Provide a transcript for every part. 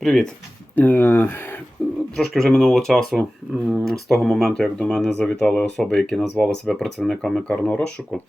Привіт. Е, Трошки вже минуло часу з того моменту, як до мене завітали особи, які назвали себе працівниками карного розшуку.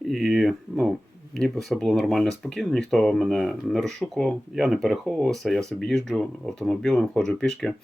І ну, ніби все було нормально спокійно, ніхто мене не розшукував, я не переховувався, я собі їжджу автомобілем, ходжу пішки,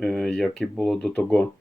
е, як і було до того.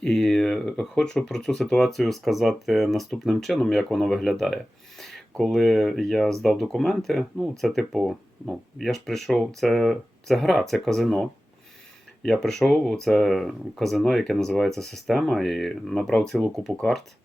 І хочу про цю ситуацію сказати наступним чином, як воно виглядає. Коли я здав документи, ну це типу, ну я ж прийшов, це, це гра, це казино. Я прийшов у це казино, яке називається Система, і набрав цілу купу карт.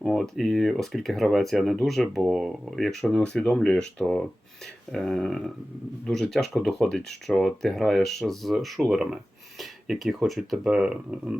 От, і оскільки гравець я не дуже, бо якщо не усвідомлюєш, то е, дуже тяжко доходить, що ти граєш з шулерами, які хочуть тебе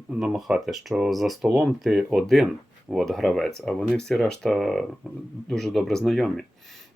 намахати, що за столом ти один от, гравець, а вони всі решта дуже добре знайомі.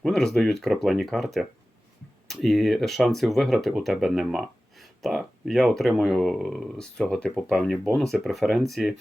Вони роздають краплені карти, і шансів виграти у тебе нема. Так, я отримую з цього типу певні бонуси, преференції.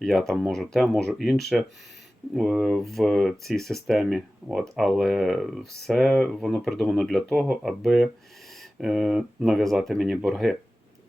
Я там можу те, можу інше е, в цій системі. От, але все воно придумано для того, аби е, нав'язати мені борги.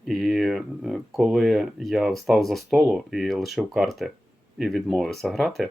І е, коли я встав за столу і лишив карти і відмовився грати,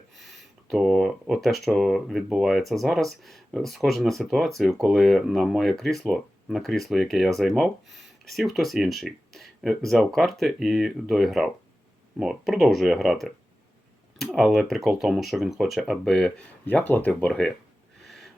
то те, що відбувається зараз, е, схоже на ситуацію, коли на моє крісло, на крісло, яке я займав, сів хтось інший, Е, взяв карти і доіграв. От, продовжує грати. Але прикол в тому, що він хоче, аби я платив борги.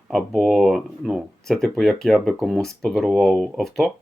Або, ну, це типу, як я би комусь подарував авто,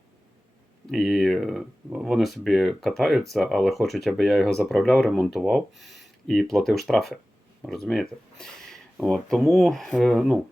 і е, вони собі катаються, але хочуть, аби я його заправляв, ремонтував і платив штрафи. Розумієте? От, тому, е, ну,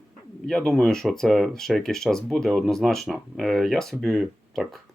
я думаю, що це ще якийсь час буде однозначно. Е, я собі так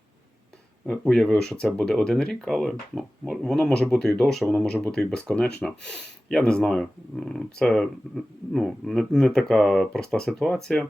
е, уявив, що це буде один рік, але ну, воно може бути і довше, воно може бути і безконечно. Я не знаю. Це ну, не, не така проста ситуація.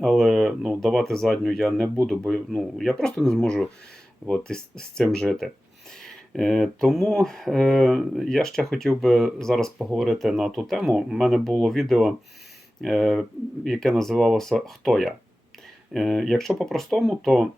Але ну, давати задню я не буду, бо ну, я просто не зможу от, із, з цим жити. Е, тому е, я ще хотів би зараз поговорити на ту тему. У мене було відео, е, яке називалося Хто я? Якщо по-простому, то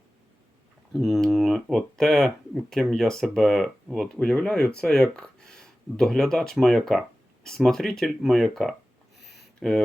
от те, ким я себе от, уявляю, це як доглядач маяка, смотритель маяка.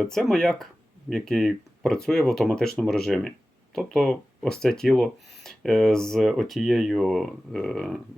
Це маяк, який працює в автоматичному режимі. Тобто, ось це тіло е, з отією, е,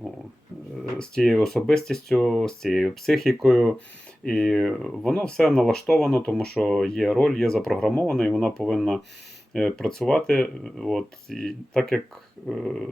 ну, е, з тією особистістю, з цією психікою. І воно все налаштовано, тому що є роль, є запрограмована, і вона повинна працювати от, і так, як,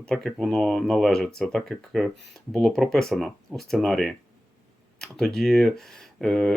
так, як воно належить, це так, як було прописано у сценарії. Тоді,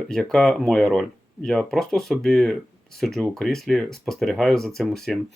яка моя роль? Я просто собі сиджу у кріслі, спостерігаю за цим усім.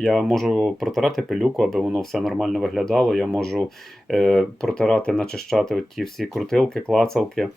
Я можу протирати пилюку, аби воно все нормально виглядало. Я можу е, протирати, начищати ті всі крутилки, клацалки,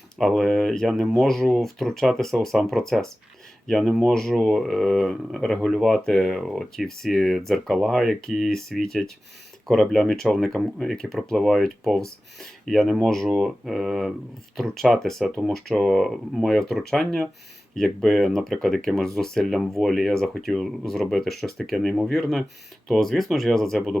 але я не можу втручатися у сам процес. Я не можу е, регулювати ті всі дзеркала, які світять кораблям і човникам, які пропливають повз. Я не можу е, втручатися, тому що моє втручання, якби, наприклад, якимось зусиллям волі я захотів зробити щось таке неймовірне, то звісно ж я за це буду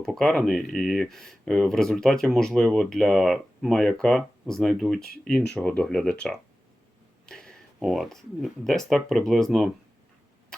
покараний, і е, в результаті, можливо, для маяка знайдуть іншого доглядача. От. Десь так приблизно,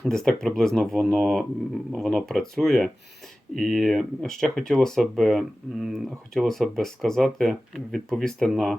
десь так приблизно воно, воно працює. І ще хотілося б, хотілося б сказати, відповісти на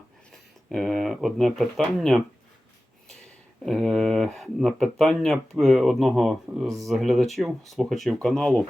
е, одне питання. Е, на питання е, одного з глядачів, слухачів каналу,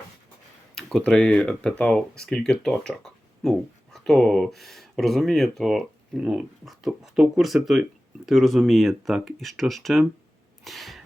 котрий питав, скільки точок. Ну, хто розуміє, то ну, хто, хто в курсі, той, той розуміє. Так, і що ще?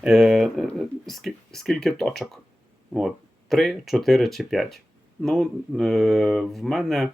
Е, е, скільки точок? От, 3, 4 чи 5. Ну, е, в мене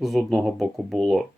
з одного боку було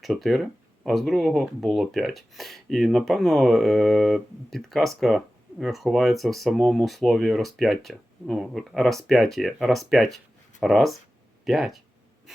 4, а з другого було 5. І напевно е, підказка е, ховається в самому слові розп'яття. Ну, розп'яття. Розп'ять. Раз, п'ять.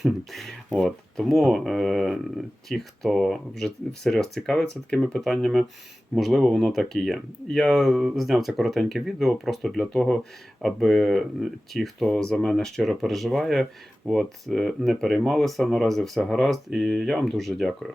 От. Тому е, ті, хто вже всерйоз цікавиться такими питаннями, можливо, воно так і є. Я зняв це коротеньке відео просто для того, аби ті, хто за мене щиро переживає, от, не переймалися. Наразі все гаразд, і я вам дуже дякую.